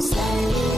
Slowly